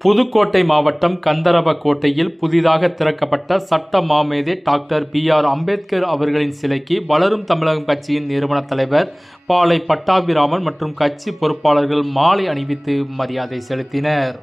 புதுக்கோட்டை மாவட்டம் கந்தரவக்கோட்டையில் புதிதாக திறக்கப்பட்ட சட்ட மாமேதை டாக்டர் பி ஆர் அம்பேத்கர் அவர்களின் சிலைக்கு வளரும் தமிழகம் கட்சியின் நிறுவன தலைவர் பாலை பட்டாபிராமன் மற்றும் கட்சி பொறுப்பாளர்கள் மாலை அணிவித்து மரியாதை செலுத்தினர்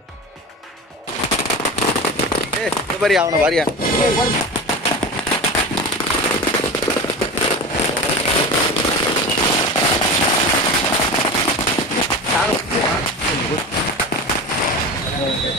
Thank you.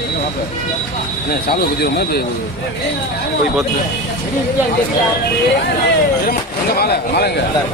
என்ன சாலு குதிரமா இது போய் பார்த்து. மாலை மாலைங்க புரட்சியாளர்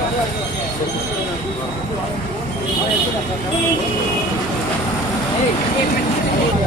அம்பேத்கருக்கு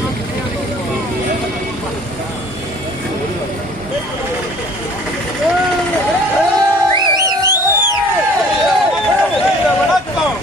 புரட்சியாளர் அம்பேத்கருக்கு தமிழக கட்சி சார்பில் வீர வணக்கம் வீர வணக்கம் வீர வணக்கம் வீர வணக்கம் வளரும் தமிழக கட்சியின் சார்பில்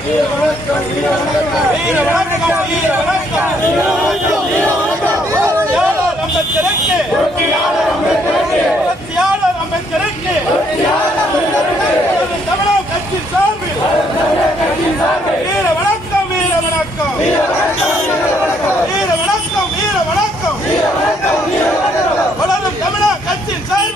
புரட்சியாளர் அம்பேத்கருக்கு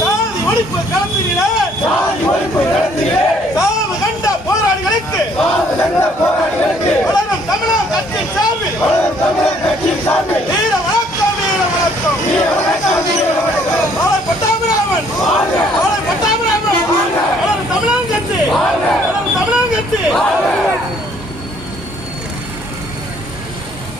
சாதி ஒழிப்பு களத்திலே சாதி ஒழிப்பு களத்திலே சாவு கண்ட போராளிகளுக்கு சாவு கண்ட போராளிகளுக்கு வளரும் தமிழக கட்சி சார்பில் வளரும் தமிழக கட்சி சார்பில் வீர வணக்கம் வீர வணக்கம். வீர வணக்கம் வீர வணக்கம்.